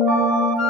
Música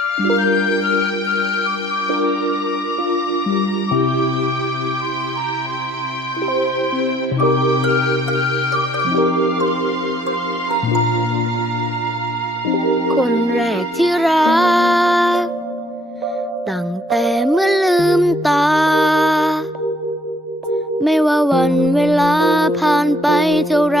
ลาผ่านไปเท่าไร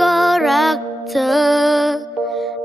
ก็รักเธอ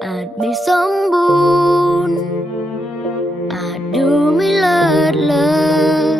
อาจไม่สมบูรณ์ อาจดูไม่เลิศเลอ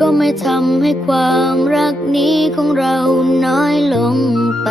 ก็ไม่ทำให้ความรักนี้ของเราน้อยลงไป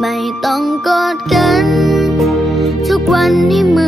ไม่ต้องกอดกัน ทุกวันให้มือ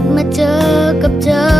ดมาเจอกับเธอ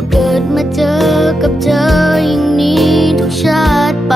ก็เกิดมาเจอกับเธออย่างนี้ทุกชาติไป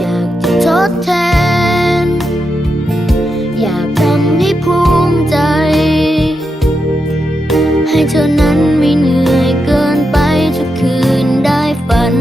อยากจะทดแทน อยากทำให้ภูมิใจ ให้เธอนั้นไม่เหนื่อยเกินไปทุกคืนได้ฝัน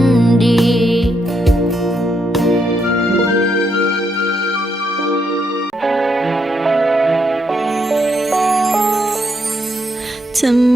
ดีทำ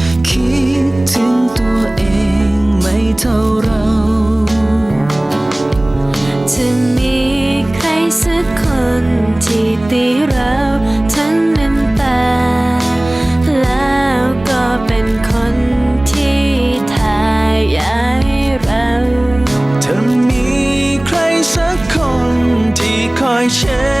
爱却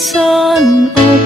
son ô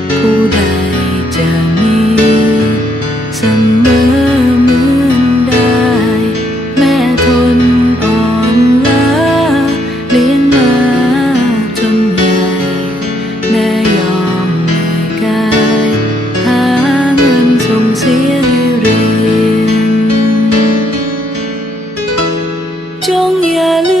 中夜里